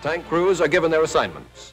Tank crews are given their assignments.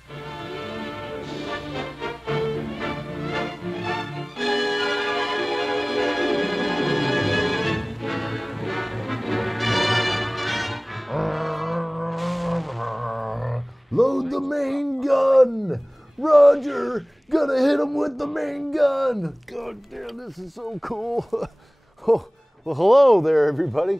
Load the main gun! Roger! Gonna hit him with the main gun! God damn, this is so cool. oh, well, hello there, everybody.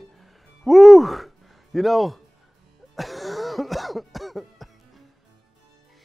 Woo! You know,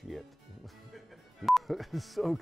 shit. so,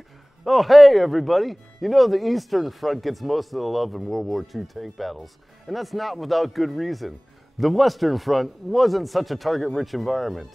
oh, hey, everybody. You know, the Eastern Front gets most of the love in World War II tank battles, and that's not without good reason. The Western Front wasn't such a target rich environment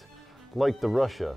like the Russia.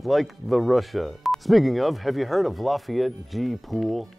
like the Russia. Speaking of, have you heard of Lafayette G. Pool?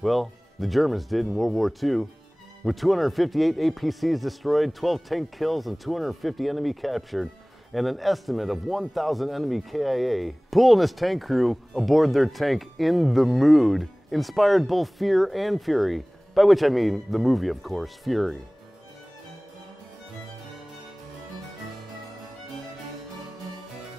Well, the Germans did in World War II. With 258 APCs destroyed, 12 tank kills, and 250 enemy captured, and an estimate of 1,000 enemy KIA, Pool and his tank crew aboard their tank In the Mood inspired both fear and fury, by which I mean the movie, of course, Fury.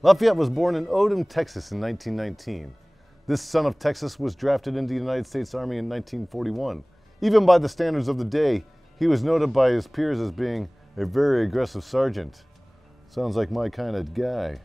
Lafayette was born in Odem, Texas in 1919. This son of Texas was drafted into the United States Army in 1941. Even by the standards of the day, he was noted by his peers as being a very aggressive sergeant. Sounds like my kind of guy.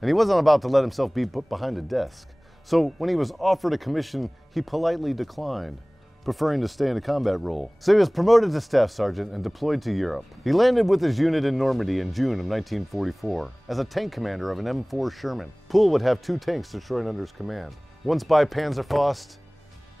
And he wasn't about to let himself be put behind a desk. So when he was offered a commission, he politely declined preferring to stay in a combat role. So he was promoted to staff sergeant and deployed to Europe. He landed with his unit in Normandy in June of 1944 as a tank commander of an M4 Sherman. Pool would have two tanks destroyed under his command, once by Panzerfaust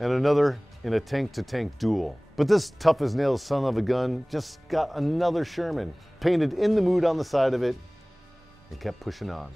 and another in a tank-to-tank -tank duel. But this tough-as-nails son of a gun just got another Sherman, painted in the mood on the side of it, and kept pushing on.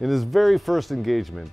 In his very first engagement,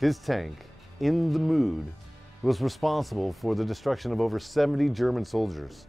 his tank, in the mood, was responsible for the destruction of over 70 German soldiers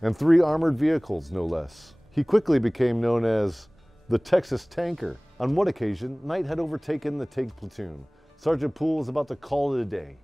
and three armored vehicles, no less. He quickly became known as the Texas Tanker. On one occasion, Night had overtaken the tank platoon. Sergeant Pool was about to call it a day.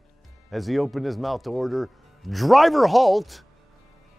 As he opened his mouth to order, driver halt,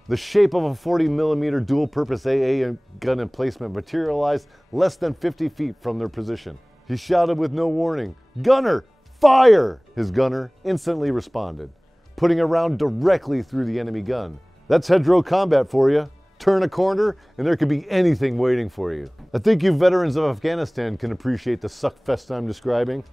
the shape of a 40 millimeter dual purpose AA gun emplacement materialized less than 50 feet from their position. He shouted with no warning, Gunner, Fire! His gunner instantly responded, putting a round directly through the enemy gun. That's hedgerow combat for you. Turn a corner and there could be anything waiting for you. I think you veterans of Afghanistan can appreciate the suckfest I'm describing.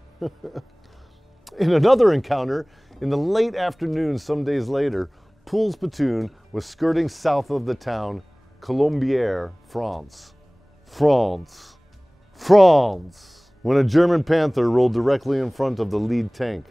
in another encounter, in the late afternoon some days later, Pool's platoon was skirting south of the town Colombières, France. France. France when a German Panther rolled directly in front of the lead tank.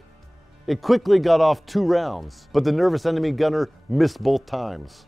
It quickly got off two rounds, but the nervous enemy gunner missed both times.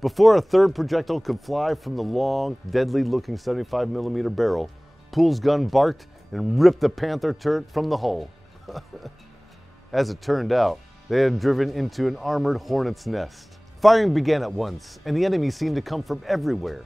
Before a third projectile could fly from the long, deadly looking 75 millimeter barrel, Pool's gun barked and ripped the Panther turret from the hull. As it turned out, they had driven into an armored hornet's nest. Firing began at once, and the enemy seemed to come from everywhere.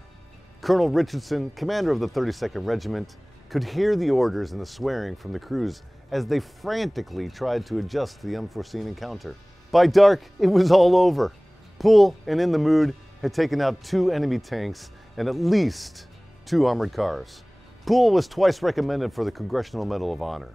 Colonel Richardson, commander of the 32nd Regiment, could hear the orders and the swearing from the crews as they frantically tried to adjust to the unforeseen encounter. By dark, it was all over. Pool and In the Mood had taken out two enemy tanks and at least two armored cars. Pool was twice recommended for the Congressional Medal of Honor.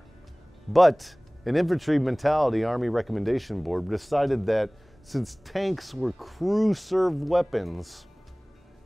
But an infantry mentality Army recommendation board decided that since tanks were crew served weapons,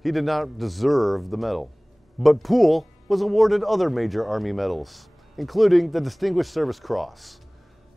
he did not deserve the medal. But Pool was awarded other major Army medals, including the Distinguished Service Cross,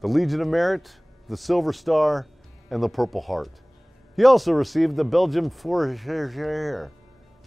the Legion of Merit, the Silver Star, and the Purple Heart. He also received the Belgium Fourragère.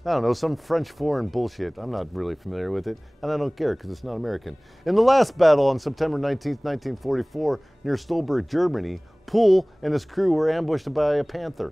I don't know, some French foreign bullshit. I'm not really familiar with it, and I don't care because it's not American. In the last battle on September 19, 1944, near Stolberg, Germany, Pool and his crew were ambushed by a panther.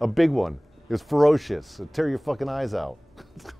A big one. It was ferocious. It'd tear your fucking eyes out.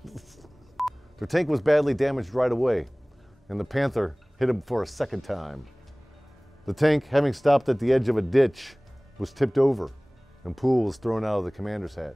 Their tank was badly damaged right away, and the Panther hit him for a second time. The tank, having stopped at the edge of a ditch, was tipped over and Pool was thrown out of the commander's hatch.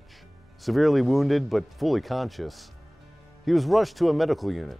Severely wounded but fully conscious, he was rushed to a medical unit,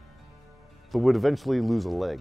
but would eventually lose a leg.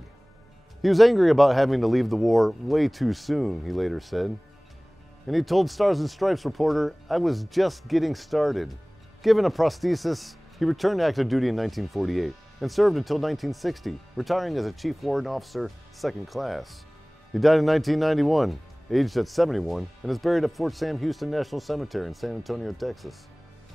He was angry about having to leave the war way too soon, he later said. And he told Stars and Stripes reporter, I was just getting started. Given a prosthesis, he returned to active duty in 1948 and served until 1960, retiring as a Chief Warrant Officer, second class. He died in 1991, aged at 71, and is buried at Fort Sam Houston National Cemetery in San Antonio, Texas.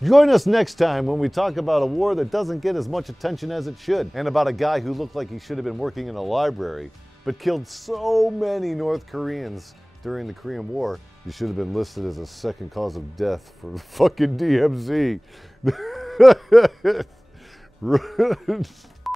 Join us next time when we talk about a war that doesn't get as much attention as it should, and about a guy who looked like he should have been working in a library, but killed so many North Koreans during the Korean War, you should have been listed as a second cause of death for the fucking DMZ.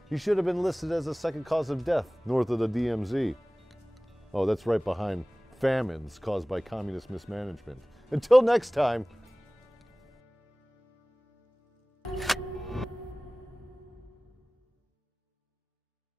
he should have been listed as a second cause of death north of the DMZ. Oh, that's right behind famines caused by communist mismanagement. Until next time,